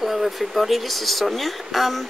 Hello everybody, this is Sonya. Um,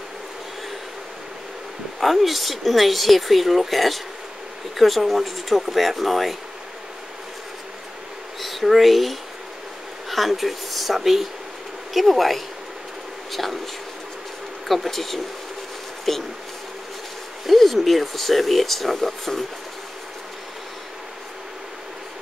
I'm just sitting these here for you to look at because I wanted to talk about my 300 subby giveaway challenge competition thing. These are some beautiful serviettes that I got from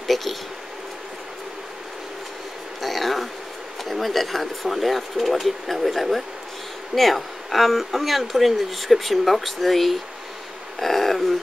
Becky. They are. They weren't that hard to find out after all. I didn't know where they were. Now, um, I'm going to put in the description box the, um,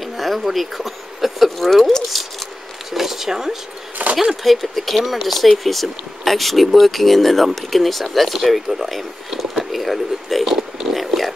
you know, what do you call it, the rules to this challenge. I'm going to peep at the camera to see if it's actually working and that I'm picking this up. That's very good, I am. Maybe you go look at these. There we go.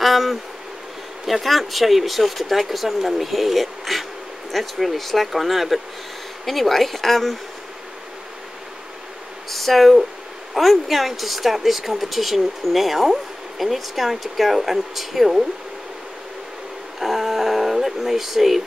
Um, now, I can't show you myself today because I haven't done my hair yet. That's really slack, I know, but anyway, um, so I'm going to start this competition now, and it's going to go until, uh, let me see,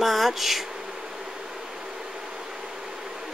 March,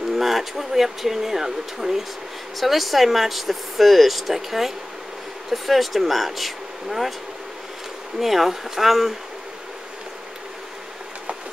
March, what are we up to now, the 20th? So let's say March the 1st, okay? The 1st of March, right? Now, um,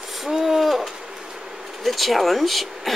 for the challenge,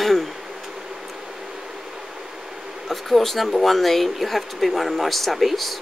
of course, number one, the, you have to be one of my subbies.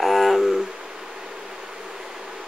Um,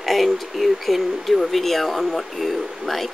and you can do a video on what you make.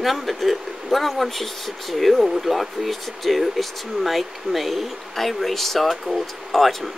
Number the, what I want you to do, or would like for you to do, is to make me a recycled item.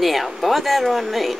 Now, by that I mean,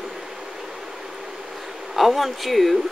I want you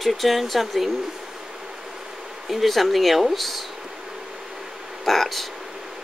to turn something into something else, but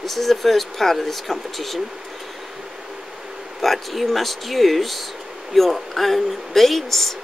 this is the first part of this competition, but you must use your own beads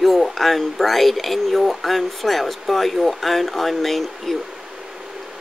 your own braid and your own flowers. By your own, I mean you.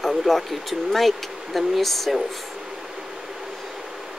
I would like you to make them yourself.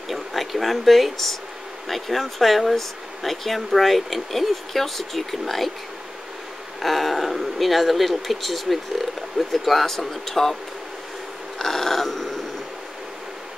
You make your own beads, make your own flowers, make your braid, and anything else that you can make. Um, you know, the little pictures with the, with the glass on the top. Um,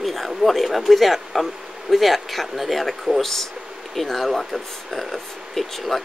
you know, whatever, without um, without cutting it out, of course. You know, like a, a, picture, like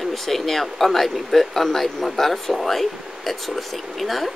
let me see now I made me I made my butterfly that sort of thing you know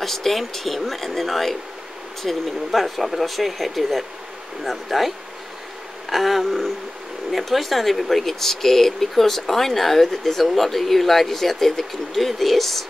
I stamped him and then I turned him into a butterfly but I'll show you how to do that another please don't everybody get scared because I know that there's a lot of you ladies out there that can do this.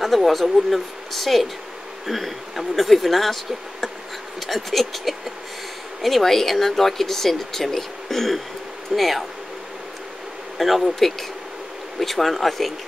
Otherwise I wouldn't have said. I wouldn't have even asked you I don't think. Anyway and I'd like you to send it to me. Now and I will pick which one I think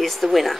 is the winner.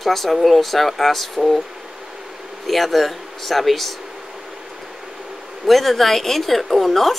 Plus I will also ask for the other subbies whether they enter or not,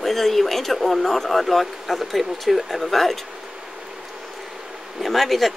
whether you enter or not, I'd like other people to have a vote. Now maybe that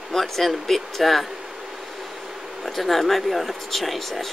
might sound a bit, uh, I don't know, maybe I'll have to change that.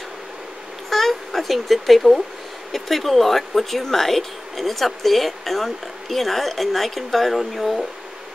No, I think that people, if people like what you've made, and it's up there and on you know and they can vote on your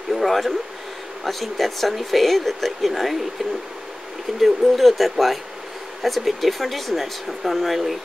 your item I think that's only fair that, that you know you can you can do it we'll do it that way that's a bit different isn't it I've gone really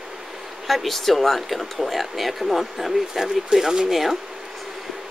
hope you still aren't going to pull out now. Come on nobody, nobody quit on me now.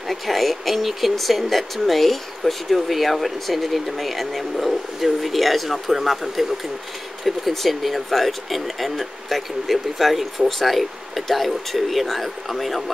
Okay and you can send that to me. Of course you do a video of it and send it in to me and then we'll do videos and I'll put them up and people can people can send in a vote and and they can they'll be voting for say a day or two you know. I mean I'm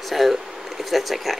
so if that's okay.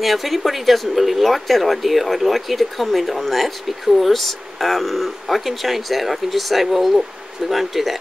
Now if anybody doesn't really like that idea I'd like you to comment on that because um, I can change that. I can just say well look we won't do that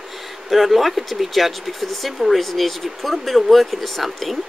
but I'd like it to be judged for the simple reason is if you put a bit of work into something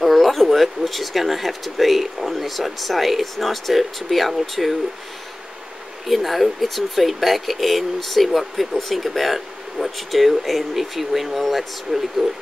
or a lot of work which is going to have to be on this I'd say it's nice to, to be able to you know, get some feedback and see what people think about what you do. And if you win, well, that's really good.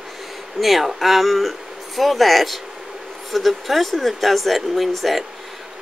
Now, um, for that, for the person that does that and wins that,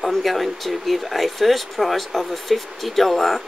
I'm going to give a first prize of a $50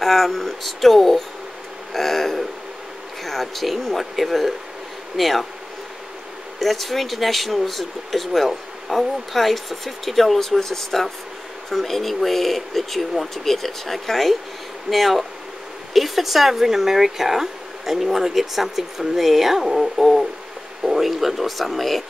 um, store uh, card thing, whatever. Now, that's for internationals as well. I will pay for $50 worth of stuff from anywhere that you want to get it, okay? Now, if it's over in America and you want to get something from there or, or, or England or somewhere,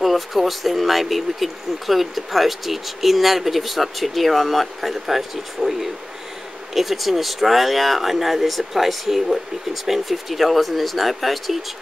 well, of course, then maybe we could include the postage in that, but if it's not too dear, I might pay the postage for you. If it's in Australia, I know there's a place here where you can spend $50 and there's no postage.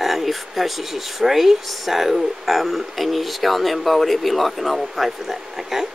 Uh, your postage is free, so, um, and you just go on there and buy whatever you like and I will pay for that, okay?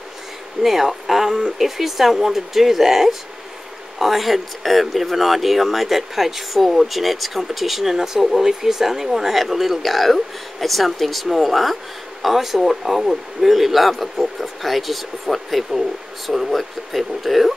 Now, um, if you don't want to do that, I had a bit of an idea. I made that page for Jeanette's competition and I thought, well, if you only want to have a little go at something smaller, I thought I would really love a book of pages of what people, sort of work that people do.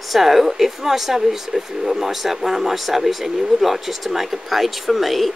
So, if my subbies, if you were my sub, one of my subbies, and you would like just to make a page for me,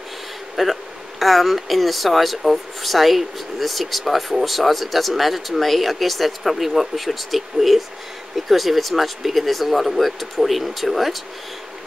but um, in the size of, say, the 6 by 4 size, it doesn't matter to me. I guess that's probably what we should stick with, because if it's much bigger, there's a lot of work to put into it.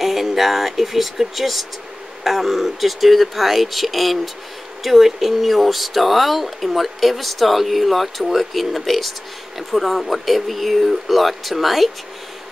And uh, if you could just um, just do the page and do it in your style, in whatever style you like to work in the best, and put on whatever you like to make,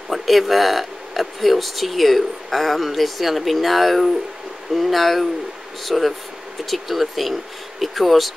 whatever appeals to you. Um, there's going to be no no sort of particular thing because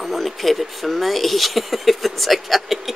I want to keep it for me, if that's okay.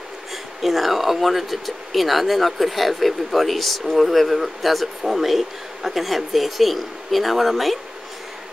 You know, I wanted to, you know, and then I could have everybody's, or whoever does it for me, I can have their thing. You know what I mean?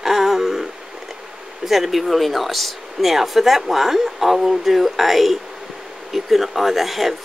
Um, that'd be really nice. Now, for that one, I will do a, you can either have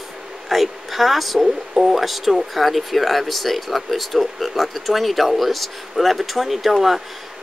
a parcel or a store card if you're overseas, like we store, like the twenty dollars. We'll have a twenty dollar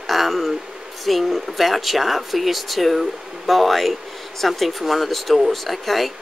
um, thing voucher for you to buy something from one of the stores. Okay,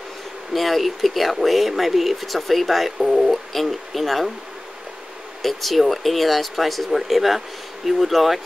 now you pick out where. Maybe if it's off eBay or in you know Etsy or any of those places, whatever you would like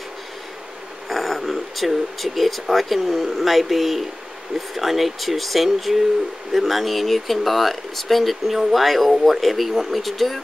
um, to to get. I can maybe if I need to send you the money and you can buy spend it in your way or whatever you want me to do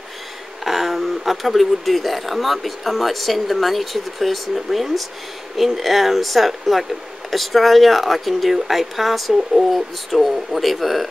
um, I probably would do that. I might be I might send the money to the person that wins. In um, so like Australia I can do a parcel or the store whatever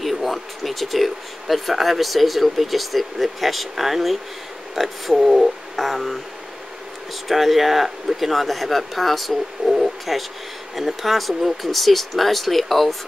you want me to do. But for overseas it'll be just the, the cash only. But for um, Australia we can either have a parcel or cash and the parcel will consist mostly of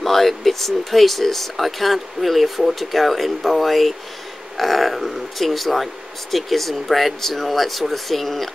my bits and pieces. I can't really afford to go and buy um, things like stickers and brads and all that sort of thing.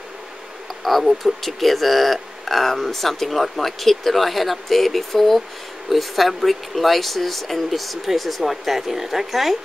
I will put together um, something like my kit that I had up there before with fabric, laces and bits and pieces like that in it, okay?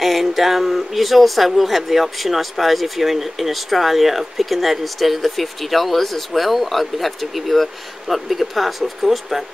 And um, you also will have the option, I suppose, if you're in, in Australia, of picking that instead of the $50 as well. I would have to give you a lot bigger parcel, of course, but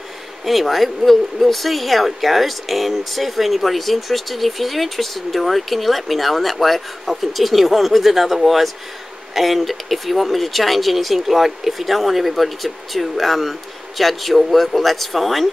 anyway, we'll we'll see how it goes and see if anybody's interested. If you're interested in doing it, can you let me know? And that way I'll continue on with it otherwise. And if you want me to change anything, like if you don't want everybody to, to um, judge your work, well, that's fine.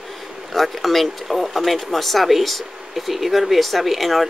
Like I meant, I meant my subbies. If you, have got to be a subby, and I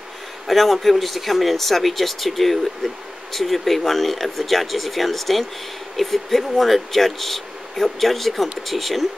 I don't want people just to come in and subby just to do the to be one of the judges. If you understand, if people want to judge, help judge the competition,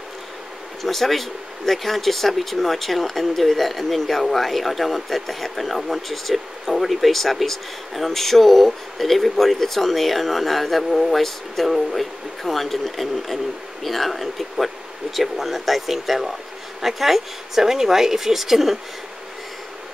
if my subbies they can't just subby to my channel and do that and then go away. I don't want that to happen. I want you to already be subbies, and I'm sure that everybody that's on there, and I know they will always they'll always be kind and, and, and you know and pick what whichever one that they think they like. Okay, so anyway, if you can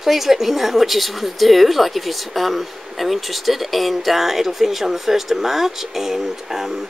please let me know what you want to do, like if you um, are interested, and uh, it'll finish on the 1st of March, and um,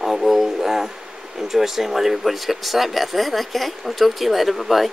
I will uh, enjoy seeing what everybody's got to say about that, okay? I'll talk to you later, bye-bye.